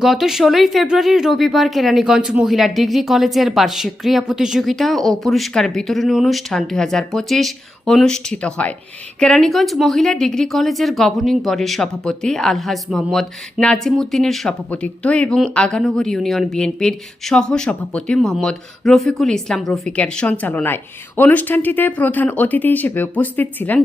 গত ষোলোই ফেব্রুয়ারি রবিবার কেরানীগঞ্জ মহিলা ডিগ্রি কলেজের বার্ষিক ক্রীড়া প্রতিযোগিতা ও পুরস্কার বিতরণী অনুষ্ঠান দুই হাজার পঁচিশ অনুষ্ঠিত হয়। কেরানীগঞ্জ মহিলা ডিগ্রি কলেজের গভর্নিং বডির সভাপতি আলহাজ মোহাম্মদ নাজিম উদ্দিনের সভাপতিত্ব এবং আগানগর ইউনিয়ন বিএনপির সহ সভাপতি মোহাম্মদ রফিকুল ইসলাম রফিকের সঞ্চালনায়। অনুষ্ঠানটিতে প্রধান অতিথি হিসেবে উপস্থিত ছিলেন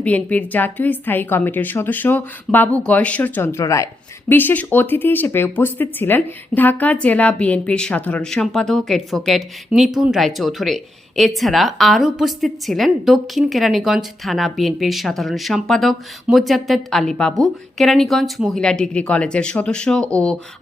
বিএনপির জাতীয় স্থায়ী কমিটির সদস্য বাবু গয়েশ্বর চন্দ্র রায়। বিশেষ অতিথি হিসেবে উপস্থিত ছিলেন ঢাকা জেলা বিএনপির সাধারণ সম্পাদক অ্যাডভোকেট নিপুণ রায়চৌধুরী। এছাড়া আরও উপস্থিত ছিলেন দক্ষিণ কেরানীগঞ্জ থানা বিএনপির সাধারণ সম্পাদক মোজাদ্দেদ আলী বাবু, কেরানীগঞ্জ মহিলা ডিগ্রি কলেজের সদস্য ও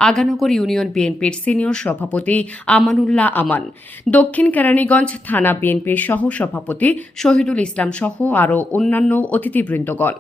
আগানগর ইউনিয়ন বিএনপির সিনিয়র সভাপতি আমানুল্লাহ আমান। দক্ষিণ কেরানীগঞ্জ থানা বিএনপির সহ সভাপতি শহীদুল ইসলাম সহ আরও অন্যান্য অতিথিবৃন্দগণ।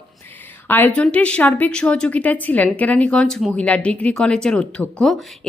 আয়োজনটির সার্বিক সহযোগিতায় ছিলেন কেরানীগঞ্জ মহিলা ডিগ্রি কলেজের অধ্যক্ষ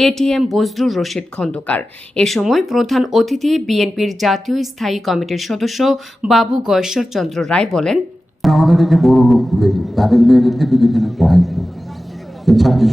এটিএম বজরুর রশিদ খন্দকার। এ সময় প্রধান অতিথি বিএনপির জাতীয় স্থায়ী কমিটির সদস্য বাবু গয়েশ্বর চন্দ্র রায় বলেন, আমাদের যে বড় লোকগুলো তাদের মেয়েদেরকে ছাত্রী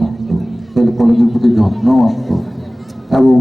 থাকতো তাহলে কলেজের প্রতি যত্ন আসতো, এবং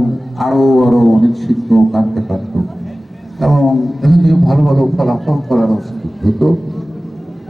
আরও আরও অনেক শিক্ষক আনতে পারতো, এবং ভালো ভালো ফলাফল করার হতো।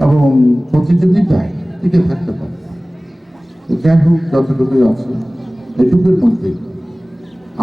এবং প্রতিযোগিতায় টিকে থাকতে পারে। যাই হোক, যতটুকুই আছে, এটুকুর মধ্যে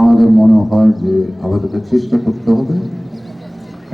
আমাদের মনে হয় যে আমাদেরকে চেষ্টা করতে হবে।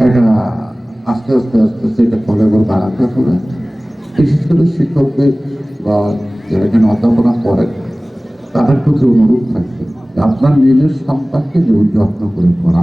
এটা আস্তে আস্তে আস্তে আস্তে এটা ফলাফল বাড়াতে হবে। বিশেষ করে শিক্ষকদের বা যারা এখানে অধ্যাপনা করেন, তাদের প্রতি অনুরোধ থাকবে আপনার নিজের সন্তানকে যে যত্ন করে পড়া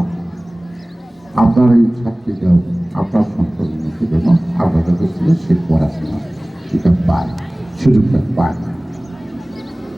আপনার এই ছাত্রীটাও আপনার সন্তানকে। যেন আপনাদের কাছে সে পড়াশোনা সেটা পায় সুযোগটা পায় না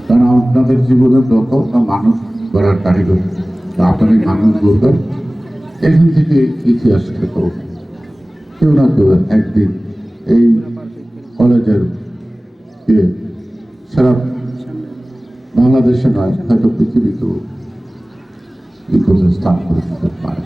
কারণ আপনাদের জীবনে যত মানুষ গড়ার কারিগর আপনার এই মানুষ গড়বেন এখান থেকে ইতিহাস খেত কেউ না কেউ একদিন এই কলেজের কে সারা বাংলাদেশে নয় হয়তো পৃথিবীতেও ইতিহাসে স্থান করে দিতে পারে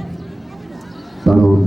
কারণ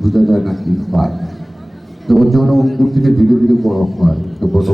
বোঝা যায় না কি হয়। ওর যখন অঙ্কুর থেকে ধীরে ধীরে বড় হয় তো বড়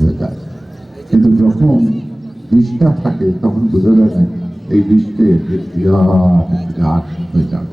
হয়ে যায়। কিন্তু যখন থাকে তখন বোঝা যায় না এই বিরাট হয়ে যাবে।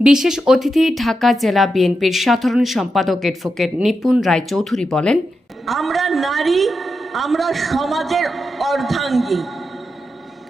বিশেষ অতিথি ঢাকা জেলা বিএনপির সাধারণ সম্পাদক অ্যাডভোকেট নিপুণ রায় চৌধুরী বলেন আমরা নারী আমরা সমাজের অর্ধাঙ্গী।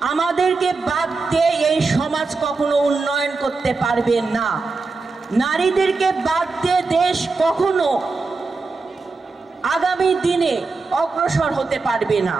আমাদেরকে বাদ দিয়ে এই সমাজ কখনো উন্নয়ন করতে পারবে না। নারীদেরকে বাদ দিয়ে দেশ কখনো আগামী দিনে অগ্রসর হতে পারবে না।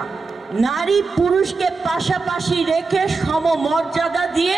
নারী পুরুষকে পাশাপাশি রেখে সমমর্যাদা দিয়ে,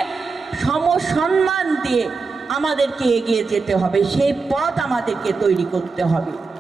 সমসম্মান দিয়ে আমাদেরকে এগিয়ে যেতে হবে। সেই পথ আমাদেরকে তৈরি করতে হবে।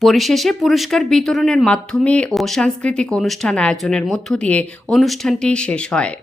পরিশেষে পুরস্কার বিতরণের মাধ্যমে ও সাংস্কৃতিক অনুষ্ঠান আয়োজনের মধ্য দিয়ে অনুষ্ঠানটি শেষ হয়।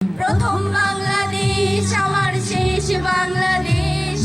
প্রথম বাংলাদেশ, আমার শেষ বাংলাদেশ।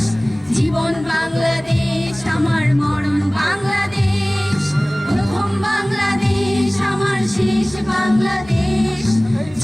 জীবন বাংলাদেশ, আমার মরণ বাংলাদেশ। প্রথম বাংলাদেশ, আমার শেষ বাংলাদেশ।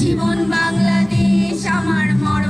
জীবন বাংলাদেশ, আমার মরণ